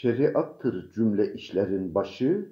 Şeriattır cümle işlerin başı,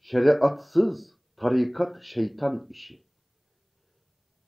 şeriatsız tarikat şeytan işi.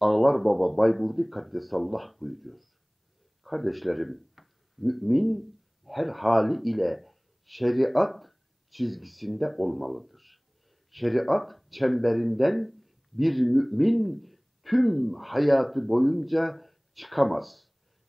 Ağlar Baba Bayburdi Kaddesallah buyuruyor. Kardeşlerim, mümin her hali ile şeriat çizgisinde olmalıdır. Şeriat çemberinden bir mümin tüm hayatı boyunca çıkamaz.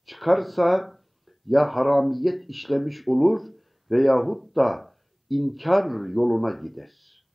Çıkarsa ya haramiyet işlemiş olur veyahut da inkar yoluna gider.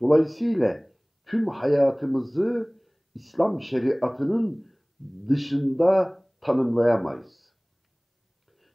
Dolayısıyla tüm hayatımızı İslam şeriatının dışında tanımlayamayız.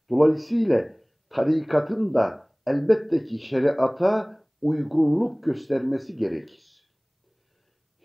Dolayısıyla tarikatın da elbette ki şeriata uygunluk göstermesi gerekir.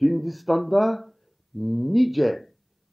Hindistan'da nice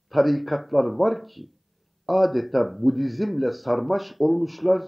tarikatlar var ki adeta Budizmle sarmaş olmuşlar,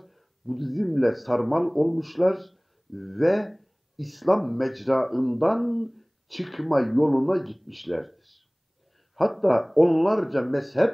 Budizmle sarmal olmuşlar ve İslam mecraından çıkma yoluna gitmişlerdir. Hatta onlarca mezhep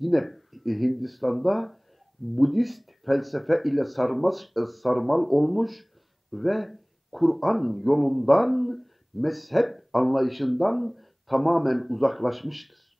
yine Hindistan'da Budist felsefe ile sarmaz, sarmal olmuş ve Kur'an yolundan, mezhep anlayışından tamamen uzaklaşmıştır.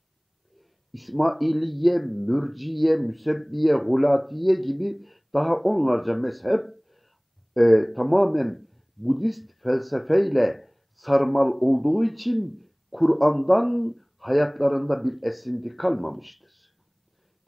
İsmailiye, Mürciye, Müsebbiye, Hulatiye gibi daha onlarca mezhep e, tamamen Budist felsefeyle sarmal olduğu için Kur'an'dan hayatlarında bir esinti kalmamıştır.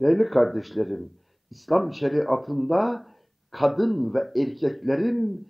Değerli kardeşlerim, İslam şeriatında kadın ve erkeklerin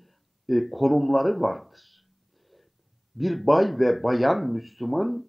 e, konumları vardır. Bir bay ve bayan Müslüman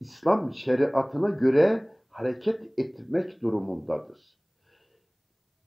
İslam şeriatına göre hareket etmek durumundadır.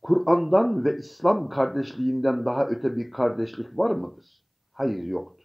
Kur'an'dan ve İslam kardeşliğinden daha öte bir kardeşlik var mıdır? Hayır yoktur.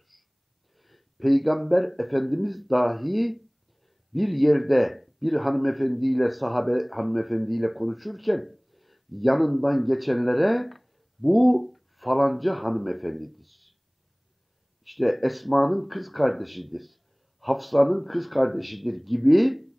Peygamber Efendimiz dahi bir yerde bir hanımefendiyle, sahabe hanımefendiyle konuşurken yanından geçenlere bu falanca hanımefendidir. İşte Esma'nın kız kardeşidir. Hafsa'nın kız kardeşidir gibi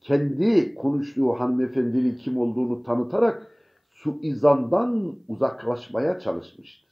kendi konuştuğu hanımefendinin kim olduğunu tanıtarak suizandan uzaklaşmaya çalışmıştır.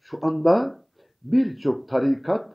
Şu anda birçok tarikat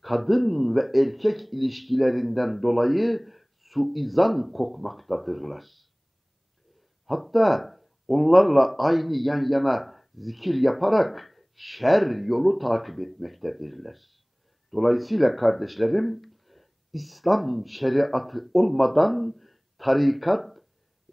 kadın ve erkek ilişkilerinden dolayı suizan kokmaktadırlar. Hatta onlarla aynı yan yana zikir yaparak şer yolu takip etmektedirler. Dolayısıyla kardeşlerim, İslam şeriatı olmadan tarikat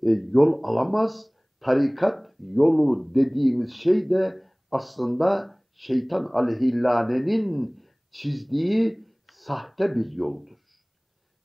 e, yol alamaz. Tarikat yolu dediğimiz şey de aslında şeytan aleyhillanenin çizdiği sahte bir yoldur.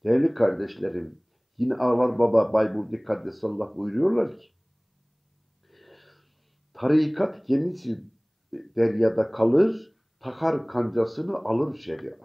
Değerli kardeşlerim, yine Ağlar Baba Bayburdi Kaddesallah buyuruyorlar ki, tarikat gemisi deryada kalır, takar kancasını alır şeriat.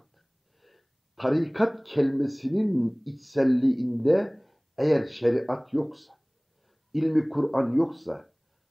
Tarikat kelimesinin içselliğinde eğer şeriat yoksa, ilmi Kur'an yoksa,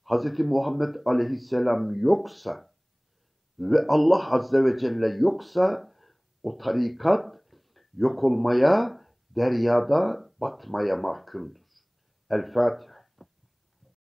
Hz. Muhammed aleyhisselam yoksa ve Allah azze ve celle yoksa o tarikat yok olmaya, deryada batmaya mahkumdur. El Fatiha.